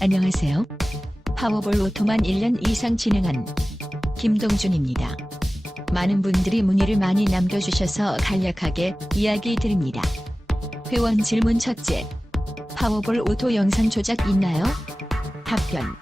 안녕하세요. 파워볼 오토만 1년 이상 진행한 김동준입니다. 많은 분들이 문의를 많이 남겨주셔서 간략하게 이야기 드립니다. 회원 질문 첫째. 파워볼 오토 영상 조작 있나요? 답변.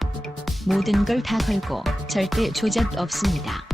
모든 걸 다 걸고 절대 조작 없습니다.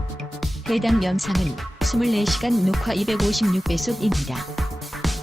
해당 영상은 24시간 녹화 256배속입니다.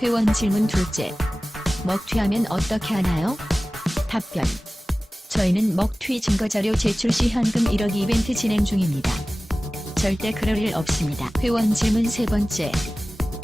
회원 질문 둘째. 먹튀하면 어떻게 하나요? 답변. 저희는 먹튀 증거자료 제출 시 현금 1억 이벤트 진행 중입니다. 절대 그럴 일 없습니다. 회원 질문 세 번째.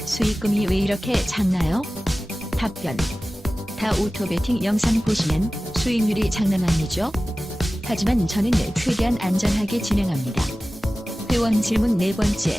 수익금이 왜 이렇게 작나요? 답변. 다 오토베팅 영상 보시면 수익률이 장난 아니죠? 하지만 저는 최대한 안전하게 진행합니다. 회원 질문 네 번째.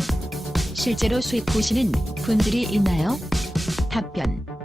실제로 수익 보시는 분들이 있나요? 답변.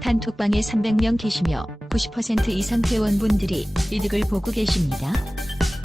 단톡방에 300명 계시며 90% 이상 회원분들이 이득을 보고 계십니다.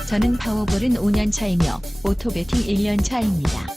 저는 파워볼은 5년 차이며 오토베팅 1년 차입니다.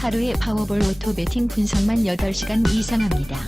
하루에 파워볼 오토베팅 분석만 8시간 이상 합니다.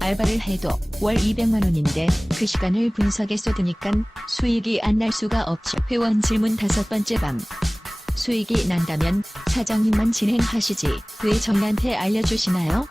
알바를 해도 월 200만원인데 그 시간을 분석에 쏟으니깐 수익이 안 날 수가 없죠. 회원 질문 다섯 번째 밤. 수익이 난다면 사장님만 진행하시지 왜 저희한테 알려주시나요?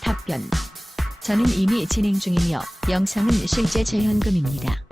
답변. 저는 이미 진행 중이며 영상은 실제 제 현금입니다.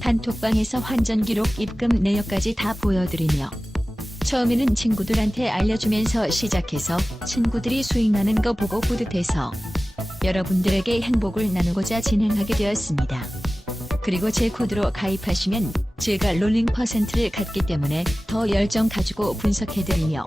단톡방에서 환전 기록 입금 내역까지 다 보여드리며 처음에는 친구들한테 알려주면서 시작해서 친구들이 수익 나는 거 보고 뿌듯해서 여러분들에게 행복을 나누고자 진행하게 되었습니다. 그리고 제 코드로 가입하시면 제가 롤링 퍼센트를 갖기 때문에 더 열정 가지고 분석해드리며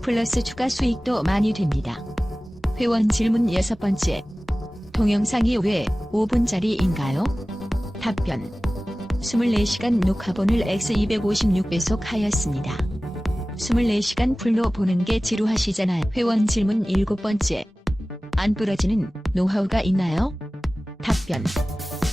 플러스 추가 수익도 많이 됩니다. 회원 질문 여섯 번째. 동영상이 왜 5분짜리인가요? 답변. 24시간 녹화본을 X256배속 하였습니다. 24시간 풀로 보는 게 지루하시잖아요. 회원 질문 일곱 번째. 안 부러지는 노하우가 있나요? 답변.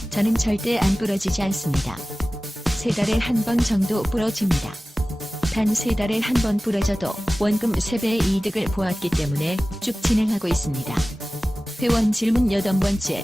저는 절대 안 부러지지 않습니다. 세 달에 한 번 정도 부러집니다. 단 세 달에 한 번 부러져도 원금 3배의 이득을 보았기 때문에 쭉 진행하고 있습니다. 회원 질문 여덟 번째.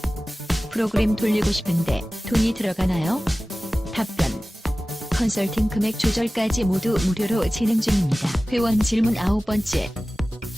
프로그램 돌리고 싶은데 돈이 들어가나요? 답변. 컨설팅 금액 조절까지 모두 무료로 진행 중입니다. 회원 질문 아홉 번째.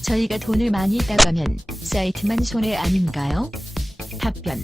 저희가 돈을 많이 따가면 사이트만 손해 아닌가요? 답변.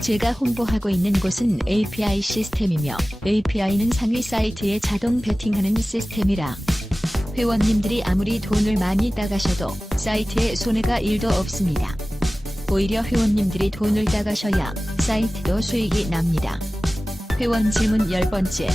제가 홍보하고 있는 곳은 API 시스템이며 API는 상위 사이트에 자동 베팅하는 시스템이라 회원님들이 아무리 돈을 많이 따가셔도 사이트에 손해가 1도 없습니다. 오히려 회원님들이 돈을 따가셔야 사이트도 수익이 납니다. 회원 질문 10번째.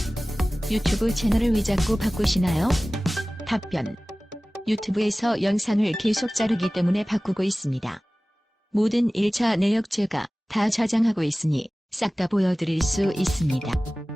유튜브 채널을 왜 자꾸 바꾸시나요? 답변. 유튜브에서 영상을 계속 자르기 때문에 바꾸고 있습니다. 모든 1차 내역 제가 다 저장하고 있으니 싹 다 보여드릴 수 있습니다.